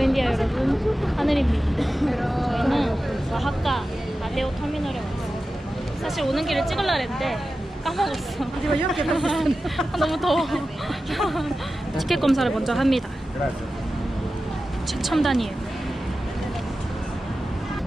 부엔디아 여러분 하늘입니다. 저희는 와하카 아데오 터미널에 왔어요. 사실 오는 길을 찍으려 했는데 까먹었어. 아, 너무 더워. 티켓 검사를 먼저 합니다. 최첨단이에요.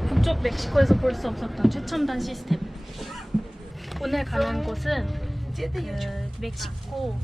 북쪽 멕시코에서 볼 수 없었던 최첨단 시스템. 오늘 가는 곳은 그 멕시코에서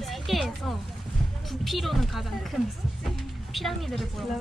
세계에서 부피로는 가장 큰 피라미드를 보러.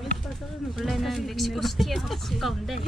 원래는 멕시코 시티에서 더 가까운데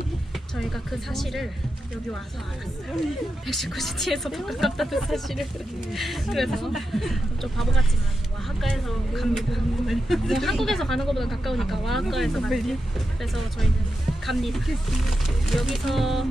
저희가 그 사실을 여기 와서 알았어요. 멕시코 시티에서 더 가깝다는 사실을. 그래서 좀 바보 같지만 와하카에서 갑니다. 뭐 한국에서 가는 것보다 가까우니까 와하카에서 갑니다. 그래서 저희는 갑니다. 여기서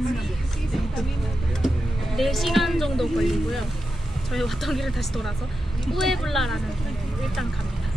4시간 정도 걸리고요. 저희 왔던 길을 다시 돌아서 뿌에블라라는 일단 갑니다.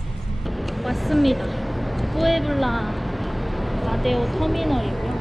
왔습니다. 뿌에블라 라데오 터미널이고요.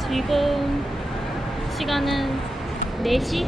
지금 시간은 4시?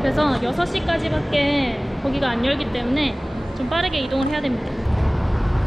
그래서 6시까지밖에 거기가 안 열기 때문에 좀 빠르게 이동을 해야 됩니다.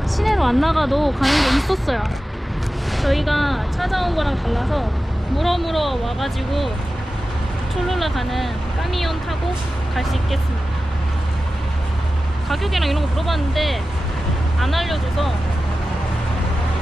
시내로 안 나가도 가는 게 있었어요. 저희가 찾아온 거랑 달라서 물어물어 와가지고 촐룰라 가는 까미온 타고 갈 수 있겠습니다. 가격이랑 이런 거 물어봤는데 안 알려줘서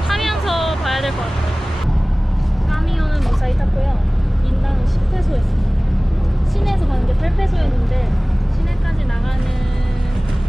타면서 봐야 될 것 같아요. 까미온은 무사히 탔고요. 인당은 10페소였어요. 시내에서 가는 게 8페소였는데 시내까지 나가는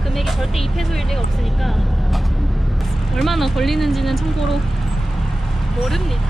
금액이 절대 2페소일 리가 없으니까 얼마나 걸리는지는 참고로 모릅니다.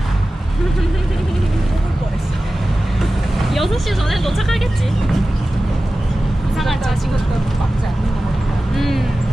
6시 전에 도착하겠지. 이상한 자식은 막지 않는 거 보니까 음.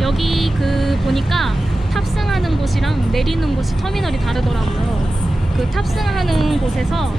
여기 그 보니까 탑승하는 곳이랑 내리는 곳이 터미널이 다르더라고요. 그 탑승하는 곳에서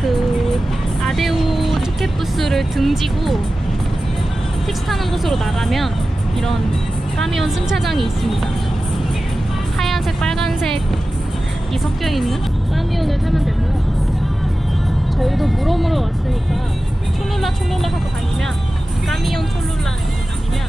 그 아데오 티켓 부스를 등지고 택시 타는 곳으로 나가면 이런 까미온 승차장이 있습니다. 하얀색, 빨간색 이 섞여 있는 까미온을 타면 되고요. 저희도 물어물어 왔으니까 촐룰라 촐룰라 하고 다니면 까미온 촐룰라 다니면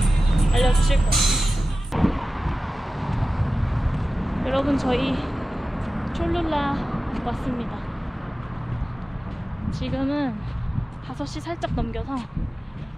알려주실 거예요. 여러분 저희 촐룰라 왔습니다. 지금은 5시 살짝 넘겨서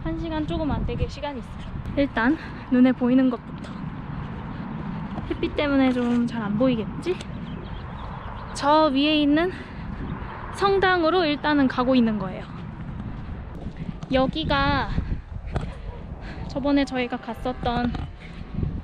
1시간 조금 안 되게 시간이 있어요. 일단 눈에 보이는 것부터 햇빛 때문에 좀 잘 안 보이겠지? 저 위에 있는 성당으로 일단은 가고 있는 거예요. 여기가 저번에 저희가 갔었던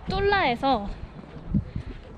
뚫라에서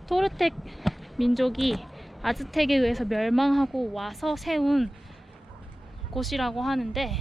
토르텍 민족이 아즈텍에 의해서 멸망하고 와서 세운 곳이라고 하는데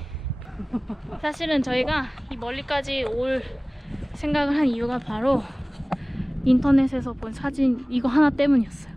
사실은 저희가 이 멀리까지 올 생각을 한 이유가 바로 인터넷에서 본 사진 이거 하나 때문이었어요.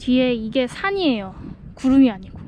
뒤에 이게 산이에요. 구름이 아니고.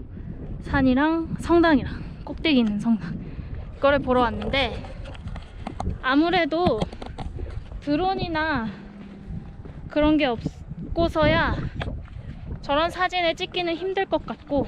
산이랑 성당이랑 꼭대기 있는 성당. 이거를 보러 왔는데 아무래도 드론이나 그런 게 없고서야 저런 사진을 찍기는 힘들 것 같고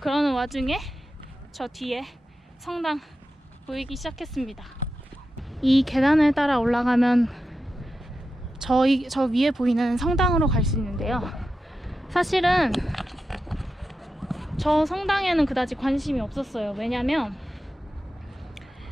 그러는 와중에 저 뒤에 성당 보이기 시작했습니다. 이 계단을 따라 올라가면 저희 저 위에 보이는 성당으로 갈 수 있는데요. 사실은 저 성당에는 그다지 관심이 없었어요. 왜냐면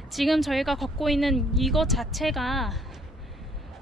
지금 저희가 걷고 있는 이것 자체가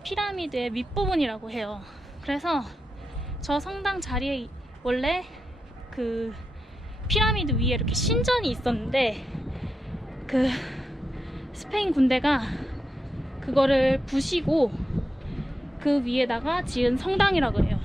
피라미드의 밑부분이라고 해요. 그래서 저 성당 자리에 원래 그 피라미드 위에 이렇게 신전이 있었는데 그 스페인 군대가 그거를 부시고 그 위에다가 지은 성당이라고 해요.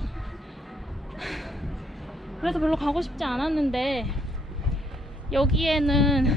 그래서 별로 가고 싶지 않았는데 여기에는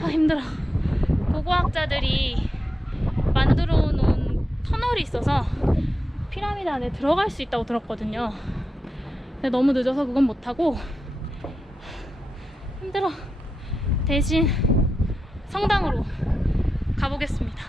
아 힘들어. 고고학자들이 만들어 놓은 터널이 있어서 피라미드 안에 들어갈 수 있다고 들었거든요. 근데 너무 늦어서 그건 못하고 힘들어. 대신 성당으로 가보겠습니다.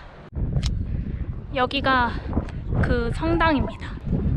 여기가 그 성당입니다.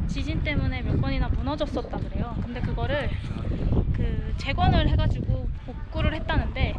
지진 때문에 몇 번이나 무너졌었다 그래요. 근데 그거를 그 재건을 해가지고 복구를 했다는데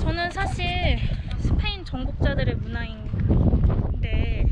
저는 사실 스페인 전국자들의 문화인데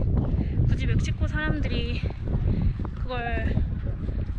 굳이 멕시코 사람들이 그걸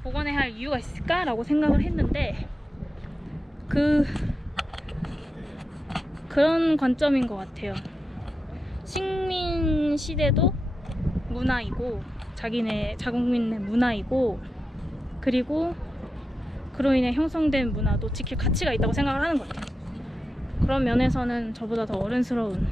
복원해야 할 이유가 있을까라고 생각을 했는데 그 그런 관점인 것 같아요. 식민 시대도 문화이고 자기네 자국민의 문화이고 그리고 그로 인해 형성된 문화도 지킬 가치가 있다고 생각을 하는 것 같아요. 그런 면에서는 저보다 더 어른스러운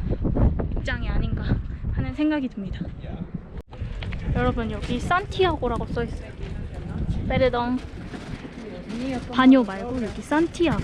입장이 아닌가 하는 생각이 듭니다. 여러분 여기 산티아고라고 써 있어요. 베르덩 바뇨 말고 여기 산티아고.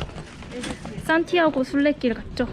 산티아고 순례길 같죠?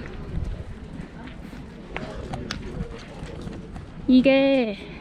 이게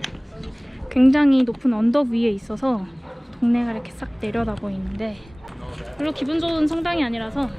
굉장히 높은 언덕 위에 있어서 동네가 이렇게 싹 내려다 보이는데 별로 기분 좋은 성당이 아니라서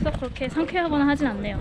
썩 그렇게 상쾌하거나 하진 않네요.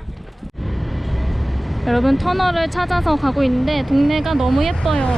여러분 터널을 찾아서 가고 있는데 동네가 너무 예뻐요.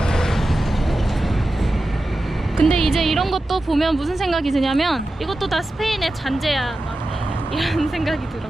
근데 이제 이런 것도 보면 무슨 생각이 드냐면 이것도 다 스페인의 잔재야 막 이런 생각이 들어.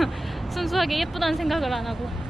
순수하게 예쁘다는 생각을 안 하고.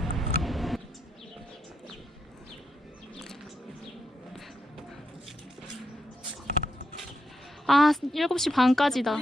아, 7시 반까지다.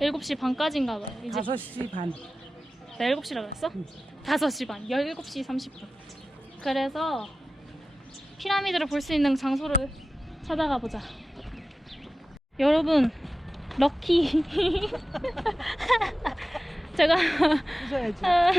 7시 반까지인가 봐요. 이제 5시 반. 나 7시라 그랬어? 5시 반. 17시 30분. 그래서 피라미드를 볼 수 있는 장소를 찾아가 보자. 여러분, 럭키. 제가. 아,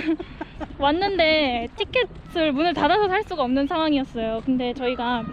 왔는데 티켓을 문을 닫아서 살 수가 없는 상황이었어요. 근데 저희가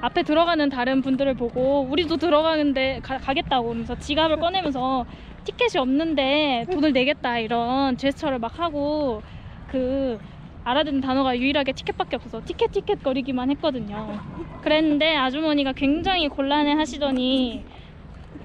앞에 들어가는 다른 분들을 보고 우리도 들어가는데 가, 가겠다고 그러면서 지갑을 꺼내면서 티켓이 없는데 돈을 내겠다 이런 제스처를 막 하고 그 알아듣는 단어가 유일하게 티켓밖에 없어서 티켓 티켓 거리기만 했거든요. 그랬는데 아주머니가 굉장히 곤란해 하시더니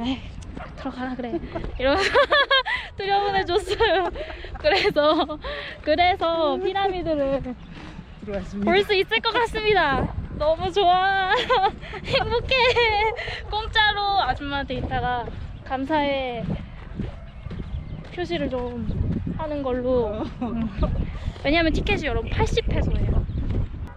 에이 들어가라 그래 이러면서 들여보내줬어요. 그래서 그래서 피라미드를. 볼 수 있을 것 같습니다. 너무 좋아. 행복해. 공짜로 아줌마한테 이따가 감사의 표시를 좀 하는 걸로. 음. 왜냐면 티켓이 여러분 80페소예요.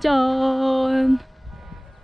짠.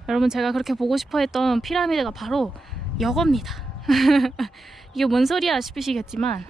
여러분 제가 그렇게 보고 싶어 했던 피라미드가 바로 여겁니다. 이게 뭔 소리야 싶으시겠지만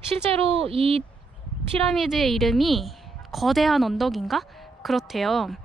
실제로 이 피라미드의 이름이 거대한 언덕인가? 그렇대요.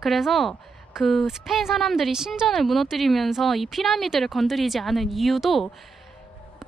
그래서 그 스페인 사람들이 신전을 무너뜨리면서 이 피라미드를 건드리지 않은 이유도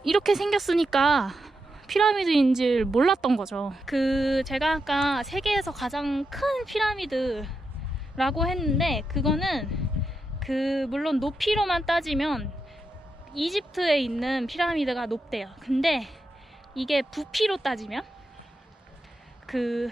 이렇게 생겼으니까 피라미드인 줄 몰랐던 거죠. 그 제가 아까 세계에서 가장 큰 피라미드라고 했는데 그거는 그 물론 높이로만 따지면 이집트에 있는 피라미드가 높대요. 근데 이게 부피로 따지면 그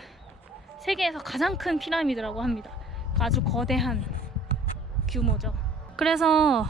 세계에서 가장 큰 피라미드라고 합니다. 아주 거대한 규모죠. 그래서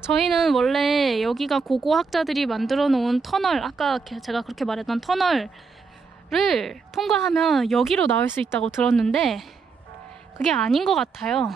저희는 원래 여기가 고고학자들이 만들어 놓은 터널, 아까 게- 제가 그렇게 말했던 터널을 통과하면 여기로 나올 수 있다고 들었는데 그게 아닌 것 같아요.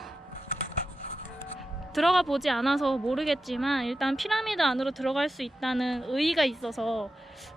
들어가 보지 않아서 모르겠지만 일단 피라미드 안으로 들어갈 수 있다는 의의가 있어서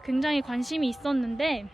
굉장히 관심이 있었는데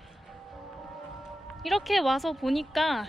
이렇게 와서 보니까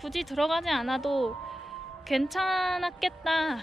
굳이 들어가지 않아도 괜찮았겠다는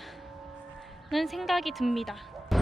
생각이 듭니다.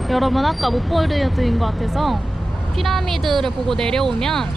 여러분 아까 못 보여드린 것 같아서 피라미드를 보고 내려오면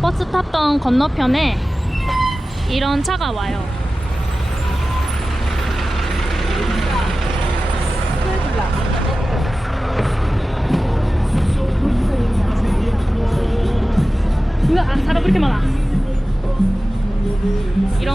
버스 탔던 건너편에 이런 차가 와요. 으아 사람 그렇게 많아.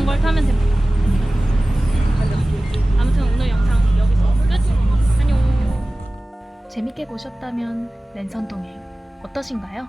걸 타면 됩니다. 아무튼 오늘 영상 여기서 끝. 안녕. 재밌게 보셨다면 랜선 동행 어떠신가요?